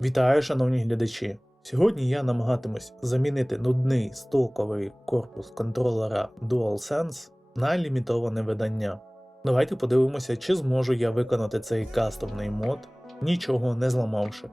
Вітаю, шановні глядачі! Сьогодні я намагатимусь замінити нудний стоковий корпус контролера DualSense на лімітоване видання. Давайте подивимося, чи зможу я виконати цей кастомний мод, нічого не зламавши.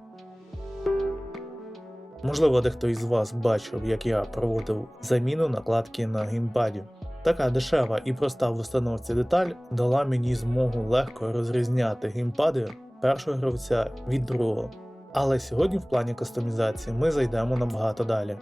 Можливо, дехто із вас бачив, як я проводив заміну накладки на геймпаді. Така дешева і проста в установці деталь дала мені змогу легко розрізняти геймпади першого гравця від другого. Але сьогодні в плані кастомізації ми зайдемо набагато далі.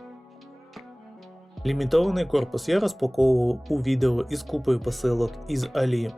Лімітований корпус я розпаковував у відео із купою посилок із Алі.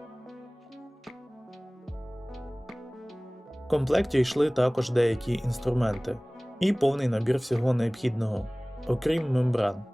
В комплекті йшли також деякі інструменти і повний набір всього необхідного, окрім мембран.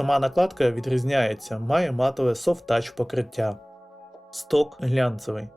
Сама накладка відрізняється, має матове софт-тач покриття. Сток глянцевий.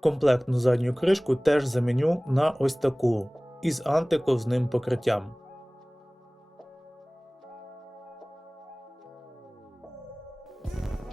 Комплектну задню кришку теж заміню на ось таку із антиковзним покриттям.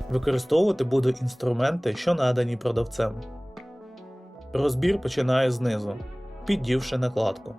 Використовувати буду інструменти, що надані продавцем. Розбір починаю знизу, піддівши накладку.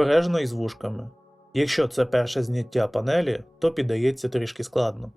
Обережно із вушками. Якщо це перше зняття панелі, то піддається трішки складно.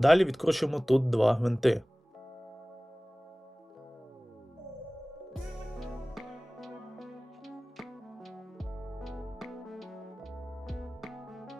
Далі відкручуємо тут два гвинти.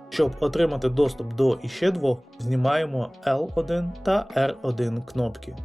Щоб отримати доступ до іще двох, знімаємо L1 та R1 кнопки,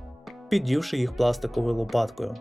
піддівши їх пластиковою лопаткою.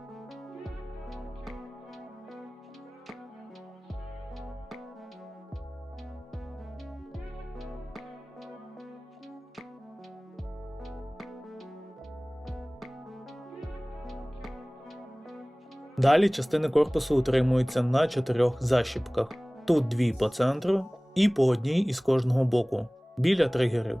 Далі частини корпусу утримуються на чотирьох защіпках. Тут дві по центру і по одній із кожного боку, біля тригерів.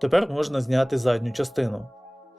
Тепер можна зняти задню частину.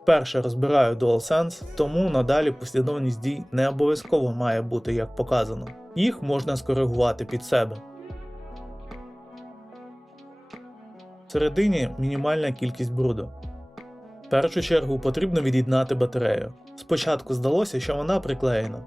Перше розбираю DualSense, тому надалі послідовність дій не обов'язково має бути як показано. Їх можна скоригувати під себе. Всередині мінімальна кількість бруду. В першу чергу потрібно від'єднати батарею. Спочатку здалося, що вона приклеєна,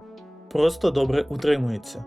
просто добре утримується.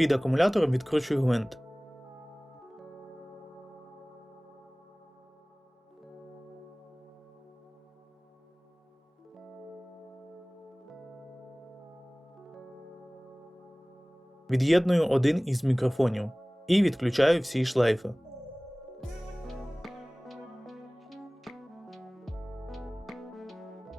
Під акумулятором відкручую гвинт. Від'єдную один із мікрофонів і відключаю всі шлейфи.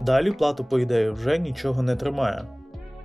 Далі плату, по ідеї, вже нічого не тримає,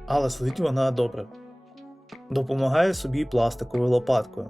але сидить вона добре. Допомагає собі пластиковою лопаткою.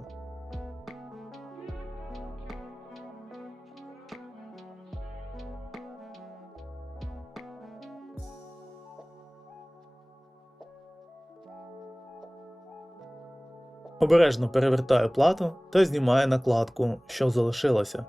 Обережно перевертаю плату та знімаю накладку, що залишилася.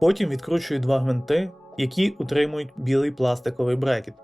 Потім відкручую два гвинти які утримують білий пластиковий брекет.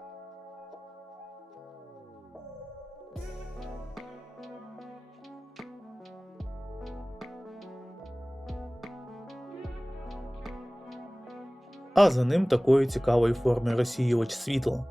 А за ним такої цікавої форми розсіювач світла.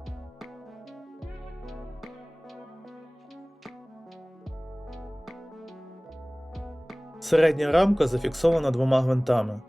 Середня рамка зафіксована двома гвинтами.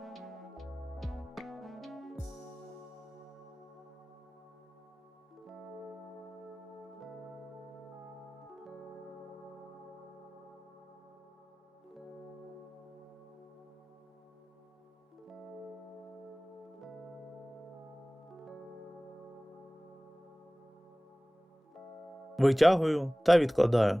Витягую та відкладаю.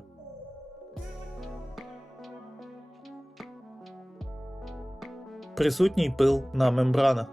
Присутній пил на мембранах.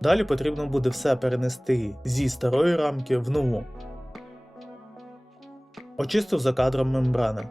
Далі потрібно буде все перенести зі старої рамки в нову. Очистив за кадром мембрани.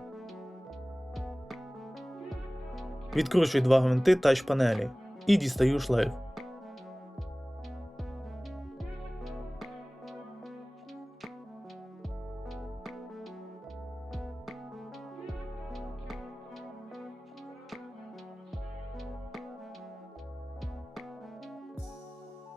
Відкручую два гвинти тач панелі і дістаю шлейф.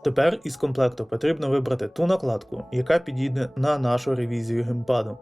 Тепер із комплекту потрібно вибрати ту накладку, яка підійде на нашу ревізію геймпаду.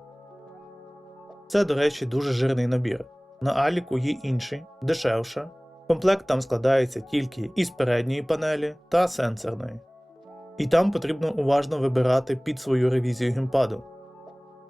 Це, до речі, дуже жирний набір. На Аліку є інший, дешевше. Комплект там складається тільки із передньої панелі та сенсорної. І там потрібно уважно вибирати під свою ревізію геймпаду.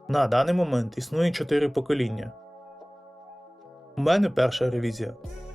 На даний момент існує 4 покоління. У мене перша ревізія.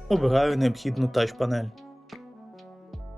Обираю необхідну тач панель.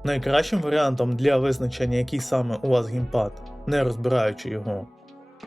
Найкращим варіантом для визначення, який саме у вас геймпад, не розбираючи його,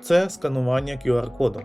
це сканування QR-коду.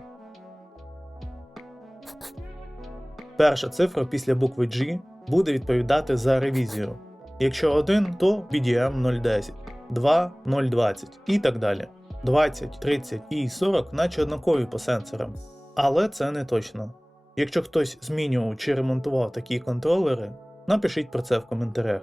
Перша цифра після букви G буде відповідати за ревізію. Якщо 1, то BDM 010, 2 020 і так далі. 20, 30 і 40 наче однакові по сенсорам. Але це не точно. Якщо хтось змінював чи ремонтував такі контролери, напишіть про це в коментарях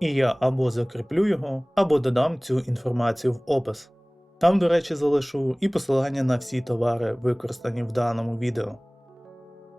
і я або закріплю його, або додам цю інформацію в опис. Там, до речі, залишу і посилання на всі товари, використані в даному відео.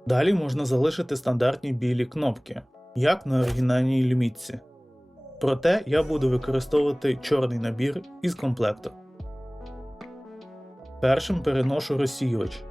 Далі можна залишити стандартні білі кнопки, як на оригінальній лімітці. Проте я буду використовувати чорний набір із комплекту. Першим переношу розсіювач.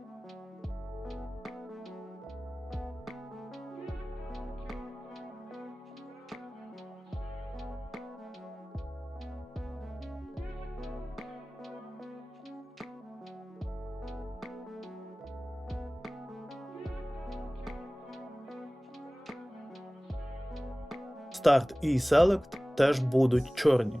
Start і Select теж будуть чорні.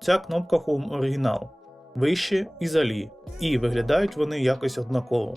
Ця кнопка Home оригінал вище і залі, і виглядають вони якось однаково.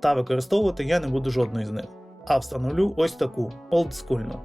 Та використовувати я не буду жодної з них, а встановлю ось таку олдскульну.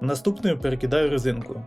Наступною перекидаю резинку.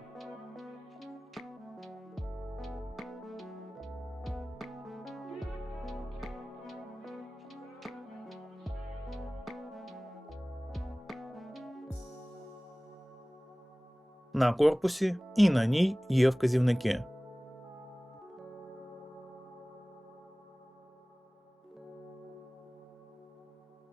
На корпусі і на ній є вказівники.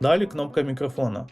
Далі кнопка мікрофона.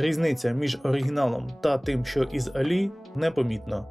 Різниця між оригіналом та тим, що із Алі, непомітна.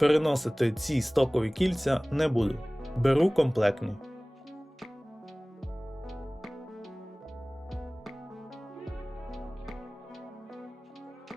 Переносити ці стокові кільця не буду. Беру комплектні.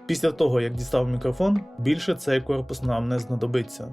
Після того, як дістав мікрофон, більше цей корпус нам не знадобиться.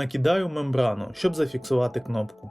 Накидаю мембрану, щоб зафіксувати кнопку.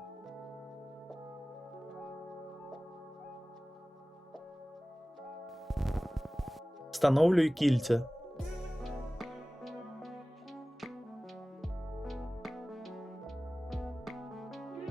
Встановлюю кільця.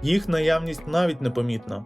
Їх наявність навіть непомітна.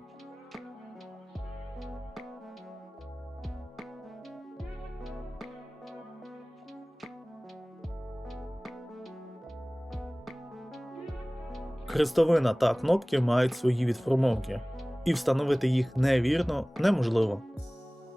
Хрестовина та кнопки мають свої відформовки, і встановити їх невірно неможливо,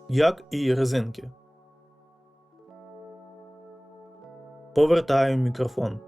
як і резинки. Повертаю мікрофон.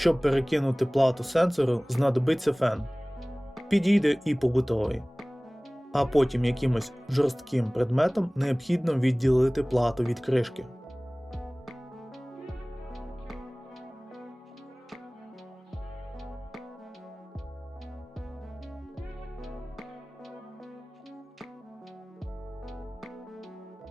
Щоб перекинути плату сенсору, знадобиться фен. Підійде і побутовий. А потім якимось жорстким предметом необхідно відділити плату від кришки.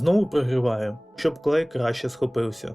Знову прогріваю, щоб клей краще схопився.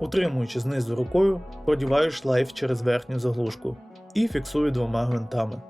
Утримуючи знизу рукою, продіваю шлейф через верхню заглушку і фіксую двома гвинтами.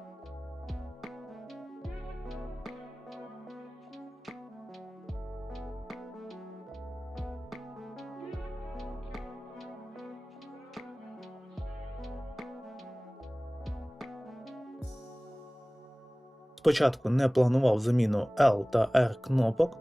Спочатку не планував заміну L та R кнопок.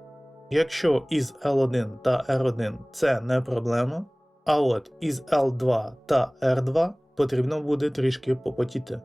Якщо із L1 та R1 це не проблема, а от із L2 та R2 потрібно буде трішки попотіти.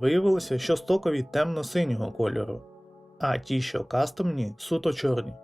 Виявилося, що стокові темно-синього кольору, а ті, що кастомні, суто чорні.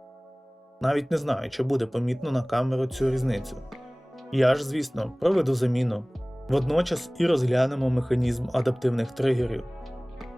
Навіть не знаю, чи буде помітно на камеру цю різницю. Я ж, звісно, проведу заміну. Водночас і розглянемо механізм адаптивних тригерів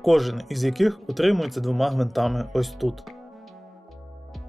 кожен із яких утримується двома гвинтами ось тут.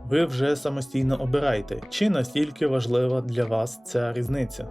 Ви вже самостійно обирайте, чи настільки важлива для вас ця різниця.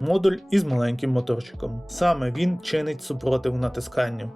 Модуль із маленьким моторчиком. Саме він чинить супротив натисканню.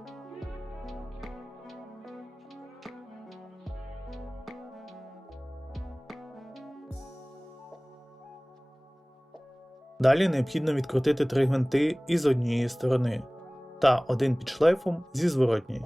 Далі необхідно відкрутити три гвинти із однієї сторони та один під шлейфом зі зворотньої.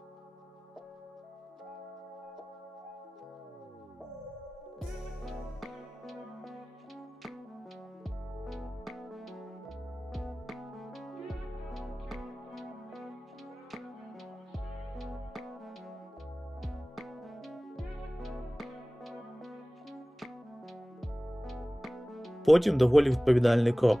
Потім доволі відповідальний крок.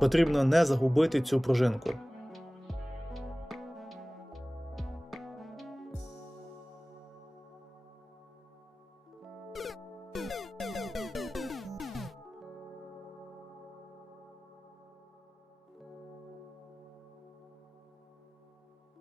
Потрібно не загубити цю пружинку.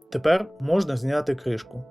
Тепер можна зняти кришку.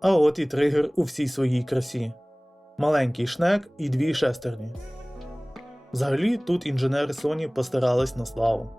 А от і тригер у всій своїй красі. Маленький шнек і дві шестерні. Взагалі тут інженери Sony постарались на славу.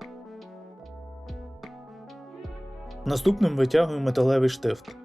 Наступним витягую металевий штифт.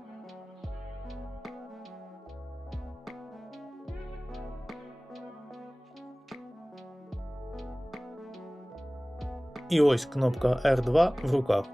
І ось кнопка R2 в руках.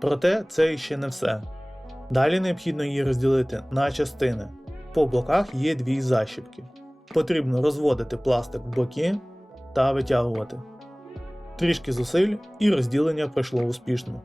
Проте це ще не все. Далі необхідно її розділити на частини. По боках є дві защіпки. Потрібно розводити пластик в боки та витягувати. Трішки зусиль і розділення пройшло успішно.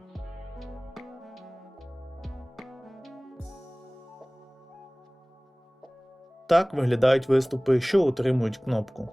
Так виглядають виступи, що утримують кнопку.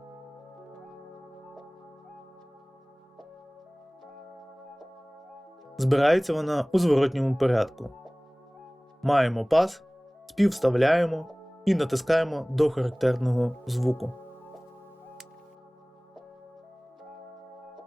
Збирається вона у зворотньому порядку. Маємо пас, співставляємо і натискаємо до характерного звуку.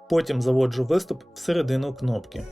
Потім заводжу виступ всередину кнопки.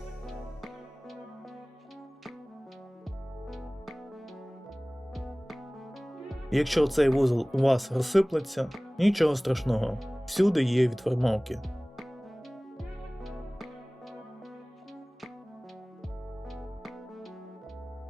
Якщо цей вузол у вас розсиплеться, нічого страшного, всюди є відформовки.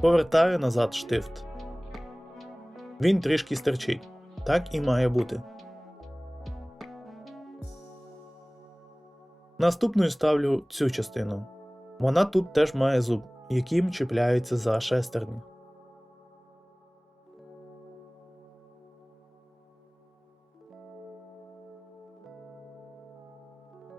Повертаю назад штифт. Він трішки стерчить. Так і має бути. Наступною ставлю цю частину. Вона тут теж має зуб, яким чіпляється за шестерні.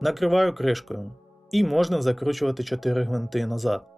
Накриваю кришкою. І можна закручувати 4 гвинти назад.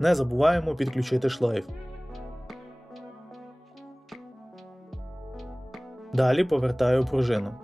Не забуваємо підключити шлейф. Далі повертаю пружину.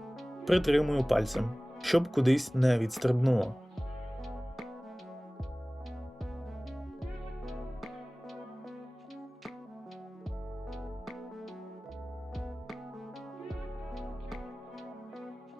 Притримую пальцем, щоб кудись не відстрибнуло.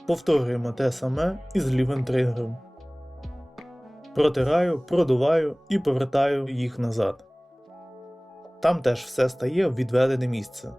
Повторюємо те саме і з лівим тригером. Протираю, продуваю і повертаю їх назад. Там теж все стає в відведене місце.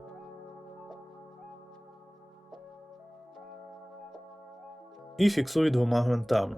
І фіксую двома гвинтами.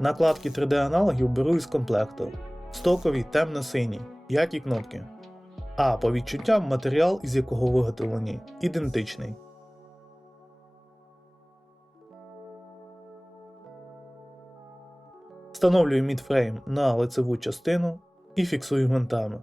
Накладки 3D аналогів беру із комплекту. Стокові темно-сині, як і кнопки. А по відчуттям матеріал, із якого виготовлені, ідентичний. Встановлюю мідфрейм на лицеву частину і фіксую гвинтами.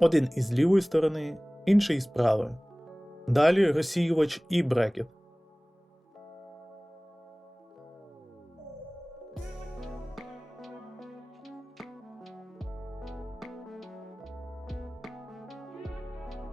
Один із лівої сторони, інший з правої. Далі розсіювач і брекет.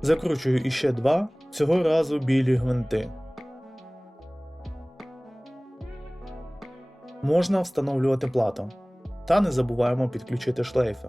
Закручую іще два, цього разу білі гвинти. Можна встановлювати плату. Та не забуваємо підключити шлейфи.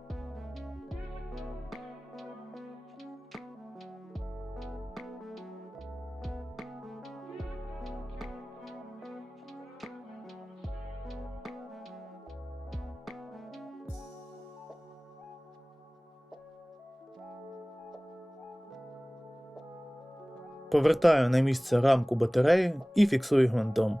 Вертаю на місце рамку батареї і фіксую гвинтом.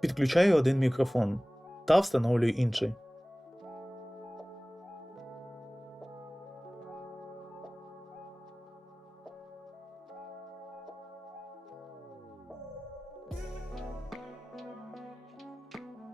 Підключаю один мікрофон та встановлюю інший.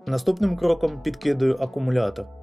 Наступним кроком підкидаю акумулятор.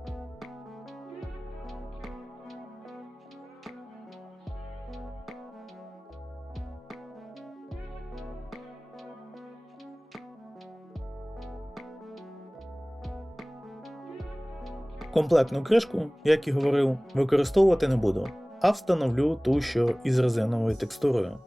Комплектну кришку, як і говорив, використовувати не буду, а встановлю ту, що із резиновою текстурою.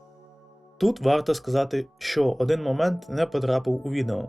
Тут варто сказати, що один момент не потрапив у відео.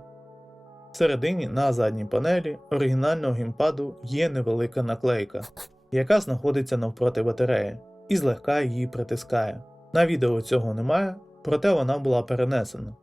Всередині на задній панелі оригінального геймпаду є невелика наклейка, яка знаходиться навпроти батареї, і злегка її притискає. На відео цього немає, проте вона була перенесена.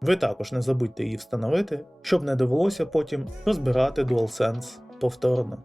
Ви також не забудьте її встановити, щоб не довелося потім розбирати DualSense повторно.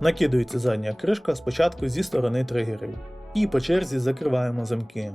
Накидується задня кришка спочатку зі сторони тригерів, і по черзі закриваємо замки.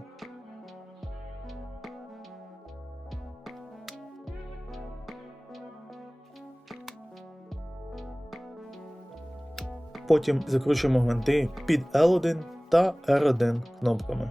Потім закручуємо гвинти під L1 та R1 кнопками.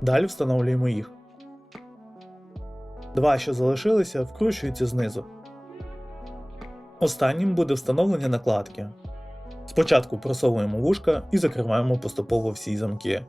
Далі встановлюємо їх. Два, що залишилися, вкручуються знизу. Останнім буде встановлення накладки. Спочатку просовуємо вушка і закриваємо поступово всі замки.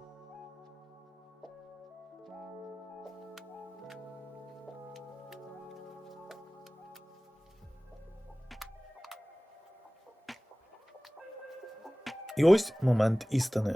І ось момент істини.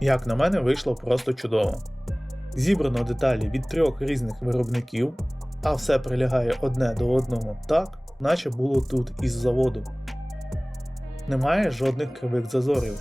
Як на мене, вийшло просто чудово. Зібрано деталі від трьох різних виробників, а все прилягає одне до одного так, наче було тут із заводу. Немає жодних кривих зазорів.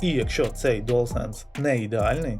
І якщо цей DualSense не ідеальний,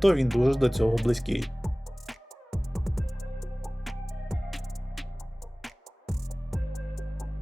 то він дуже до цього близький.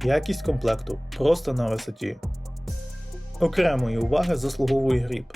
Якість комплекту просто на висоті. Окремої уваги заслуговує гріб.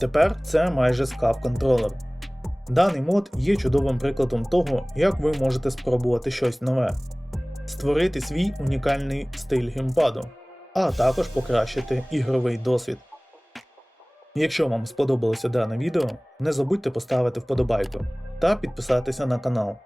Тепер це майже скаф контролер. Даний мод є чудовим прикладом того, як ви можете спробувати щось нове, створити свій унікальний стиль геймпаду, а також покращити ігровий досвід. Якщо вам сподобалося дане відео, не забудьте поставити вподобайку та підписатися на канал.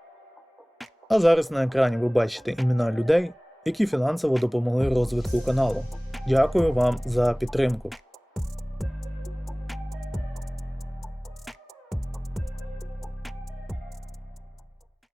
А зараз на екрані ви бачите імена людей, які фінансово допомогли розвитку каналу. Дякую вам за підтримку.